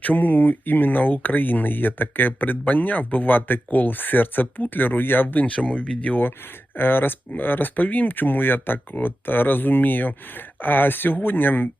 чому іменно України є таке придбання вбивати кол в серце Путлеру. Я в іншому відео е, розповім, чому я так от розумію. А сьогодні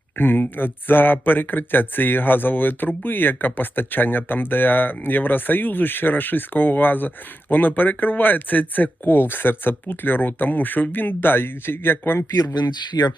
за перекриття цієї газової труби, яка постачання там для Євросоюзу ще рашистського газу, воно перекривається, і це кол в серце Путлеру, тому що він да, як вампір, він ще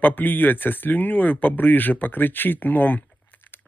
поплюється слюньою, побриже, покричить, но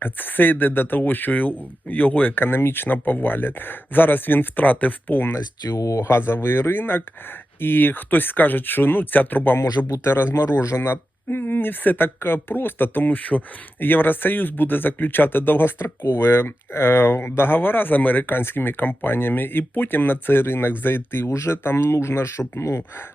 все йде до того, що його- економічно повалять. Зараз він втратив повністю газовий ринок, і хтось скаже, що ну, ця труба може бути розморожена. Не все так е, просто, тому що Євросоюз буде заключати довгострокові е, договори з американськими компаніями, і потім на цей ринок зайти. Уже там нужно, щоб ну,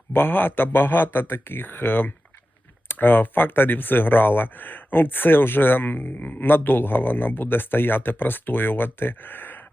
багато-багато таких. Е, факторів зіграла. Ну, це вже надовго вона буде стояти, простоювати.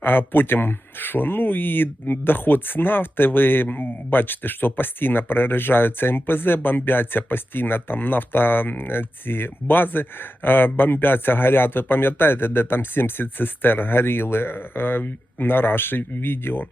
А потім що? Ну і доход з нафти. Ви бачите, що постійно переїжджаються МПЗ, бомбяться, постійно там нафта ці бази е, бомбяться, горять. Ви пам'ятаєте, де там 70 цистер горіли е, на раші відео.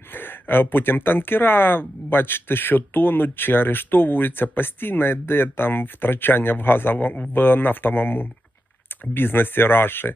Е, Потім танкера, бачите, що тонуть чи арештовуються, постійно йде там втрачання в газовому в нафтовому бізнесі Раші.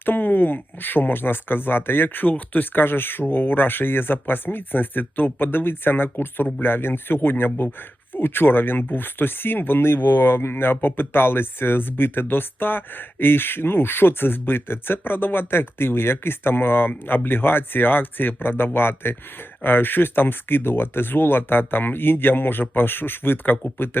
Тому що можна сказати? Якщо хтось каже, що у Раші є запас міцності, то подивіться на курс рубля. Він сьогодні був. Учора він був 107, вони його попитались е, збити до 100. І ну, що це збити? Це продавати активи, якісь там облігації, акції продавати, е, щось там скидувати, золото. Там Індія може швидко купити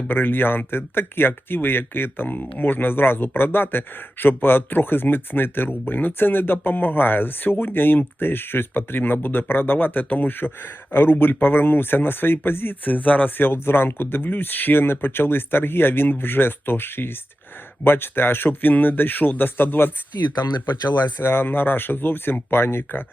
брильянти. Такі активи, які там можна зразу продати, щоб е, трохи зміцнити рубль. Ну це не допомагає. Сьогодні їм теж щось потрібно буде продавати, тому що рубль повернувся на свої позиції. Зараз я от зранку дивлюсь, ще не почались торги, а він вже 106. Бачите, а щоб він не дійшов до 120, там не почалася на Раші зовсім паніка,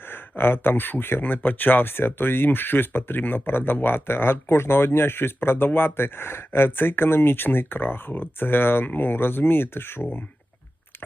там шухер не почався, то їм щось потрібно продавати. А кожного дня щось продавати е, це економічний крах. Це ну розумієте, що.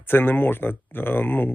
Це не можна, е, ну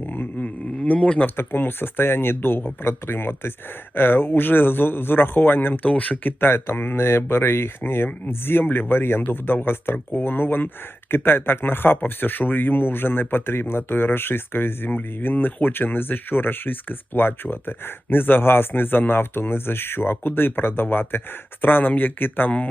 не можна в такому состоянні довго протриматись. Е, уже з, урахуванням того, що Китай там не бере їхні землі в оренду в довгострокову. Ну він Китай так нахапався, що йому вже не потрібно тої рашистської землі. Він не хоче ні за що рашистське сплачувати, ні за газ, ні за нафту, ні за що. А куди продавати? Странам, які там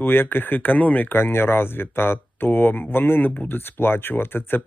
у яких економіка не розвита, то вони не будуть сплачувати. Це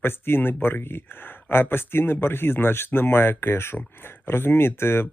постійні борги. А постійні борги, значить, немає кешу. Розумієте?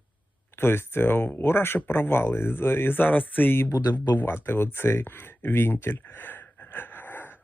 Тобто е, у Раші провали, і зараз це її буде вбивати, оцей вінтіль.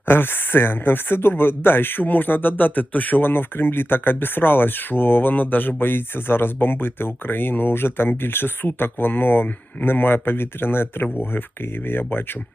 Е, Все, е, все добре. Да, і що можна додати, то що воно в Кремлі так обісралось, що воно навіть боїться зараз бомбити Україну. Уже там більше суток, воно немає повітряної тривоги в Києві, я бачу.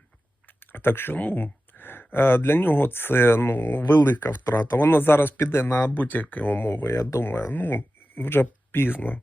Так що, ну, для нього це ну, велика втрата. Воно зараз піде на будь-які умови, я думаю. Ну, вже пізно.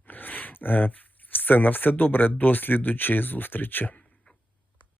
Е, Все, на все добре, до слідучої зустрічі.